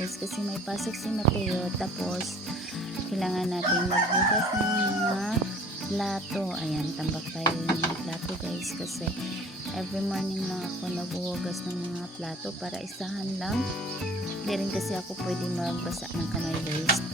guys kasi may pasok si Mateo tapos kailangan natin magbugas ng mga plato. Ayan, tambak tayo ng plato guys kasi every morning lang ako naghuhugas ng mga plato para isahan lang. Hindi rin kasi ako pwede magbasa ng kamay guys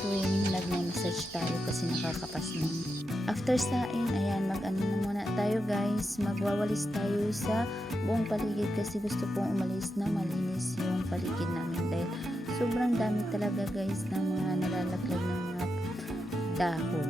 tuwing nagme-message tayo kasi nakakapas na. After saing, ayan, mag-ano na muna tayo guys. Magwawalis tayo sa buong paligid kasi gusto kong umalis na malinis yung paligid namin dahil sobrang dami talaga guys ng mga nalalaglag ng mga dahon.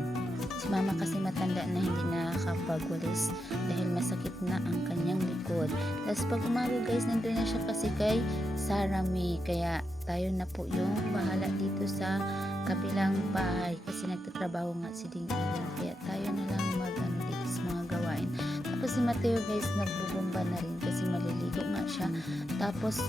Si mama kasi matanda na hindi nakakapagwalis dahil masakit na ang kanyang likod. Tapos pag umaga guys, nandun na siya kasi kay Sarah May. Kaya tayo na po yung bahala dito sa kabilang bahay kasi nagtatrabaho nga si Ding Ilan. Kaya tayo na lang mag ano, sa mga gawain. Tapos si Mateo guys nagbubumba na rin kasi maliligo nga siya. Tapos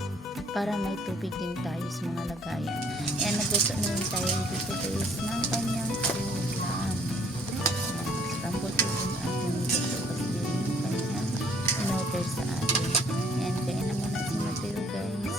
para may tubig din tayo sa mga lagayan. Ayan, nagluto na rin tayo dito guys ng kanyang ulam. Ko yung ating nito kasi yun yung kanyang in-order sa atin. Ayan, kaya na muna si Mateo guys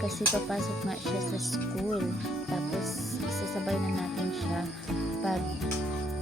kasi papasok nga siya sa school. Tapos sasabay na natin siya. Pag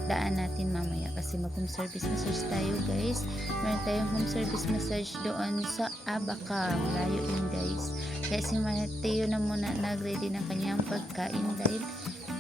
daan natin mamaya kasi mag home service massage tayo guys. Meron tayong home service massage doon sa Abaca malayo yun guys. Kaya si Mateo na muna nag-ready ng kanyang pagkain dahil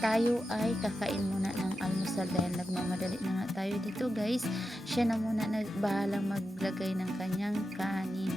tayo ay kakain muna ng almusal dahil nagmamadali na nga tayo dito guys. Siya na muna nagbahalang maglagay ng kanyang kanin.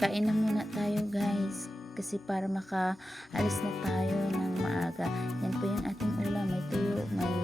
Kain na muna tayo guys kasi para makaalis na tayo ng maaga yan po yung ating ulam may tuyo may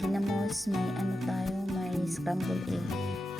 ginamos may ano tayo may scrambled egg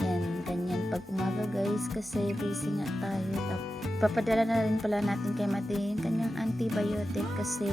yan ganyan pag umaga guys kasi busy nga tayo Tap- papadala na rin pala natin kay Mate yung kanyang antibiotic kasi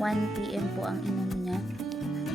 1pm po ang inom niya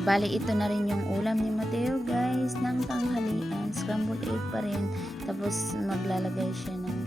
Bali, ito na rin yung ulam ni Mateo, guys, ng tanghalian. Scrambled egg pa rin. Tapos, maglalagay siya ng.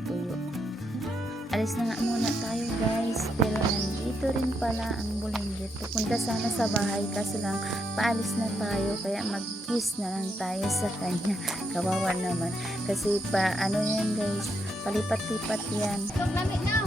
Alis na nga muna tayo, guys. Pero, nandito rin pala ang bulinggit. Pupunta sana sa bahay, kaso lang, paalis na tayo. Kaya, mag-kiss na lang tayo sa kanya. Kawawa naman. Kasi, pa, ano yan, guys, palipat-lipat yan. Itong lamig na.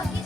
Pakis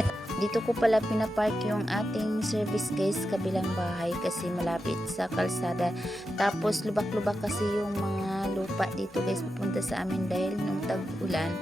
Dito ko pala pinapark yung ating service guys kabilang bahay kasi malapit sa kalsada. Tapos lubak-lubak kasi yung mga lupa dito guys pupunta sa amin dahil nung tag-ulan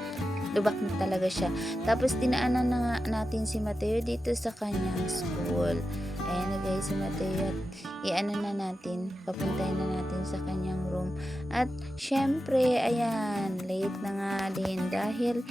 lubak na talaga siya. Tapos dinaanan na nga natin si Mateo dito sa kanyang school. Ayan na guys si Mateo at iano na natin, papuntahin na natin sa kanyang room. At syempre, ayan, late na nga din dahil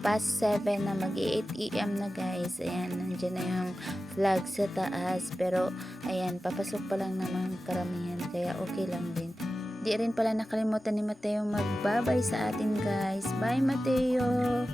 past 7 na mag 8 am na guys. Ayan nandiyan na yung flag sa taas. Pero ayan papasok pa lang naman karamihan. Kaya okay lang din. Di rin pala nakalimutan ni Mateo magbabay sa atin guys. Bye Mateo!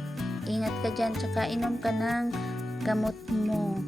Ingat ka dyan tsaka inom ka ng gamot mo.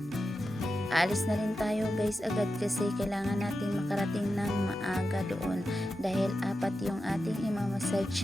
Alis na rin tayo guys agad kasi kailangan natin makarating ng maaga doon. Dahil apat yung ating imamassage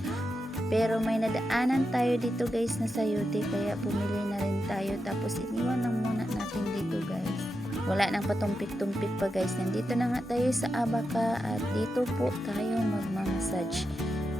pero may nadaanan tayo dito guys na sayuti kaya bumili na rin tayo tapos iniwan lang muna natin dito guys. Wala nang patumpik-tumpik pa guys. Nandito na nga tayo sa Abaca at dito po tayo magmamassage.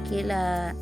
Kila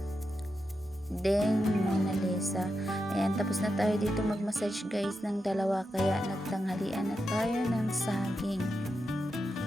Deng Mona Lisa. Ayan, tapos na tayo dito magmassage guys ng dalawa kaya nagtanghalian na tayo ng saging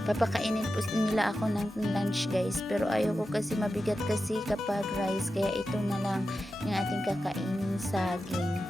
papakainin po nila ako ng lunch guys. Pero ayoko kasi mabigat kasi kapag rice. Kaya ito na lang yung ating kakainin saging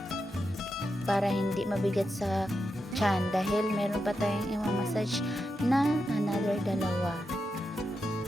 para hindi mabigat sa chan dahil meron pa tayong imamassage na another dalawa.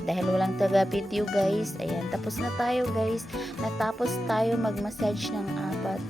Dahil walang taga video guys. Ayan tapos na tayo guys. Natapos tayo magmassage ng apat.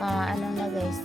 Ah, ano na guys?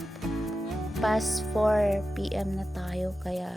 Past 4 p.m. na tayo kaya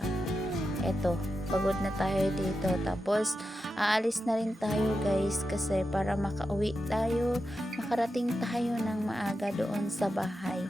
eto pagod na tayo dito. Tapos aalis na rin tayo guys kasi para makauwi tayo makarating tayo ng maaga doon sa bahay.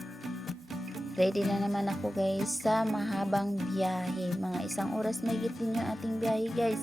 Ready na naman ako guys sa mahabang biyahe. Mga isang oras may din yung ating biyahe guys.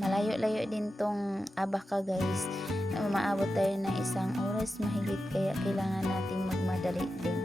Malayo-layo din tong Abaca guys. Umaabot tayo ng isang oras mahigit kaya kailangan nating magmadali din.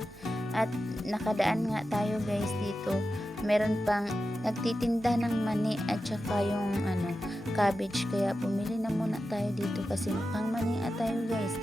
At nakadaan nga tayo guys dito meron pang nagtitinda ng mani at saka yung ano cabbage. Kaya bumili na muna tayo dito kasi mukhang mani tayo guys.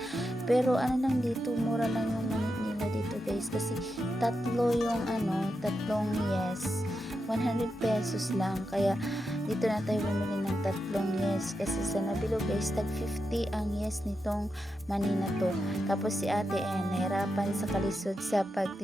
Pero ano lang dito mura lang yung mani nila dito guys. Kasi tatlo yung ano tatlong yes 100 pesos lang. Kaya dito na tayo bumili ng tatlong yes. Kasi sa nabilo guys tag 50 ang yes nitong mani na to. Tapos si ate eh nahirapan sa kalisod sa pag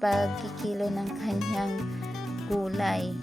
pagkikilo ng kanyang gulay.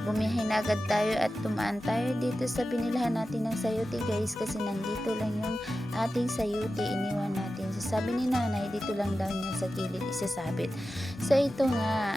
Bumiyahin agad tayo at tumaan tayo dito sa binilahan natin ng sayote guys kasi nandito lang yung ating sayote iniwan natin. So sabi ni nanay dito lang daw niya sa gilid isasabit. So ito nga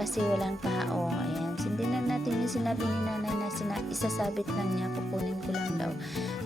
kasi walang tao. Ayan sundan na natin yung sinabi ni nanay na sina- isasabit lang niya. Kukunin ko lang daw.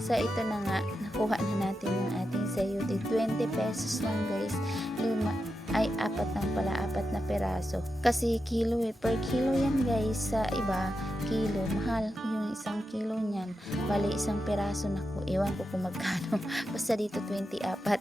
So ito na nga nakuha na natin yung ating sayote 20 pesos lang guys. Lima ay apat lang pala apat na peraso kasi kilo eh. Per kilo yan guys. Sa iba kilo. Mahal yung isang kilo niyan. Bali isang peraso na ko ewan ko kung magkano. Basta dito 20 apat.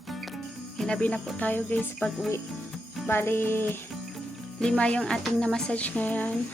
Hinabi na po tayo guys pag uwi. Bali lima yung ating na massage ngayon.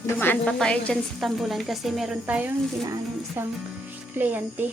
Dumaan pa tayo dyan sa tambulan kasi meron tayong dinaanan isang kliyente.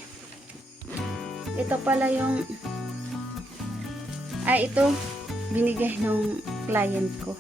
Ito pala yung ay ito binigay ng client ko.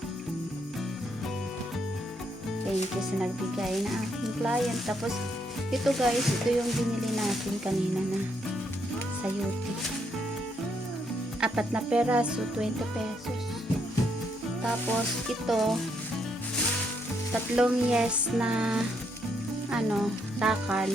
Thank you sa nagbigay na aking client. Tapos, ito guys, ito yung binili natin kanina na sayuti. Apat na peraso, 20 pesos. Tapos, ito, tatlong yes na ano, takal,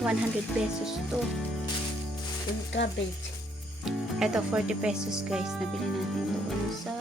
100 pesos to. Yung cabbage. Ito, 40 pesos guys. Nabili natin doon sa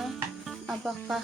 Abaka.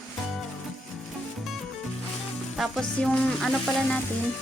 Tapos yung ano pala natin,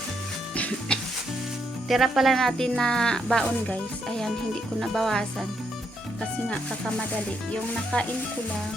tira pala natin na baon guys. Ayan, hindi ko nabawasan. Kasi nga, kakamadali. Yung nakain ko lang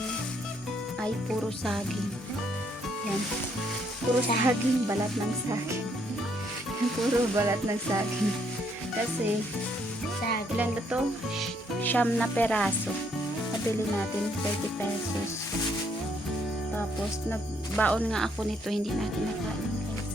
ay puro saging. Ayan. Puro saging, balat ng saging. puro balat ng saging. Kasi, ilan ba to? Siyam na peraso. Nabili natin 30 pesos. Tapos, nagbaon nga ako nito, hindi natin nakain guys.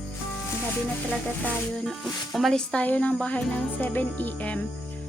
Gabi na talaga tayo. Umalis tayo ng bahay ng 7 a.m.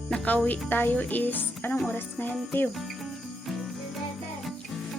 Nakauwi tayo is, anong oras ngayon, Tiyo?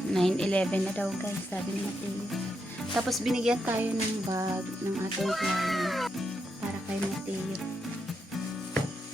9.11 na daw guys, sabi ni Mateo. Tapos binigyan tayo ng bag ng ating client para kay Mateo.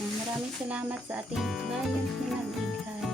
Ayan, Maraming salamat sa ating client na nagbigay.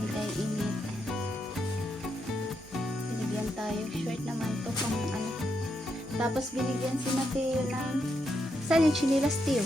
Bigay init. Binigyan tayo. Short naman to pang ano. Tapos binigyan si Mateo ng saan yung chinilas Teo?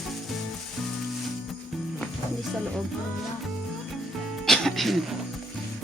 Hindi sa loob.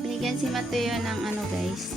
Binigyan si Mateo ng ano guys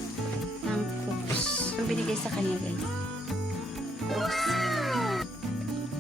ng cooks. Yung binigay sa kanya guys. Cooks.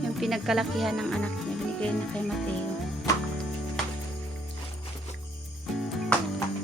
Yung pinagkalakihan ng anak niya. Binigay na kay Mateo.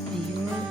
Ayun.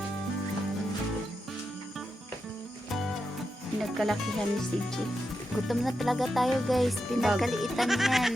Pinagkalakihan ni si Jeep. Gutom na talaga tayo guys. Pinagkaliitan yan.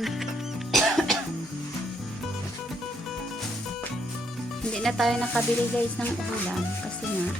Hindi na tayo nakabili guys ng ulam kasi nga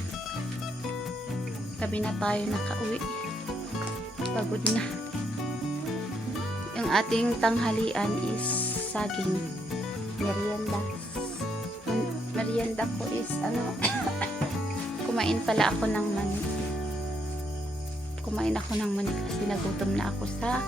gabi na tayo nakauwi. Pagod na. Yung ating tanghalian is saging. Merienda. Ang merienda ko is ano kumain pala ako ng mani. Kumain ako ng mani kasi nagutom na ako sa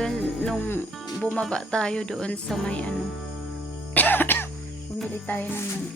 doon nung bumaba tayo doon sa may ano bumili tayo ng mani.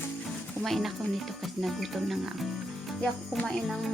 Kumain ako nito kasi nagutom na nga ako. Hindi ako kumain ng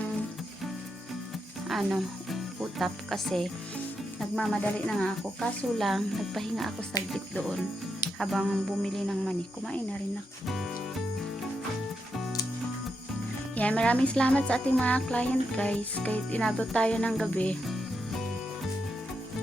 ano, utap kasi nagmamadali na nga ako. Kaso lang, nagpahinga ako saglit doon habang bumili ng mani. Kumain na rin ako. Yan, maraming salamat sa ating mga client guys. Kahit inagot tayo ng gabi.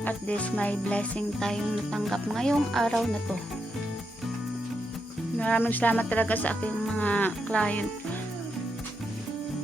At least may blessing tayong natanggap ngayong araw na to. Maraming salamat talaga sa aking mga client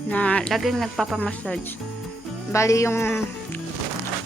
na laging nagpapamassage. Bali yung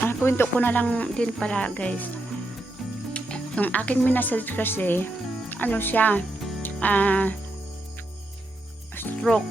ah, kwento ko na lang din pala guys. Yung aking minasage kasi ano siya ah stroke.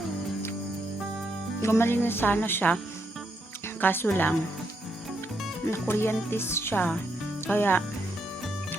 Gumaling na sana siya. Kaso lang na kuryentes siya. Kaya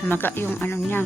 maga yung ano niya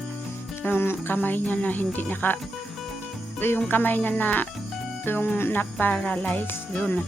yung kamay niya na hindi naka yung kamay niya na yung na paralyze yun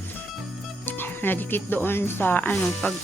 nadikit doon sa ano pag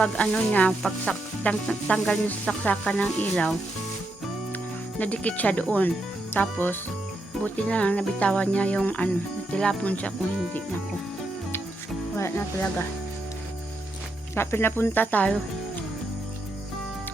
pag ano niya pag tang, tanggal niya sa saksakan ng ilaw nadikit siya doon tapos buti na lang nabitawan niya yung ano tilapon siya kung hindi na ko wala na talaga kaya pinapunta tayo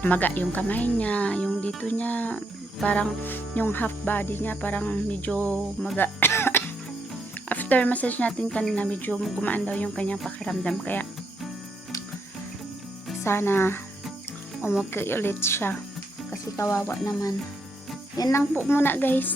maga yung kamay niya, yung dito niya, parang yung half body niya, parang medyo maga. After massage natin kanina, medyo gumaan daw yung kanyang pakiramdam. Kaya, sana umukay ulit siya. Kasi kawawa naman. Yan lang po muna guys.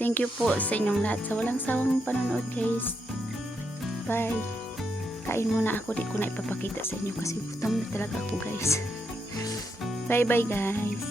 Thank you po sa inyong lahat sa walang sawang panonood guys. Bye. Kain muna ako, di ko na ipapakita sa inyo kasi gutom na talaga ako guys. Bye bye guys.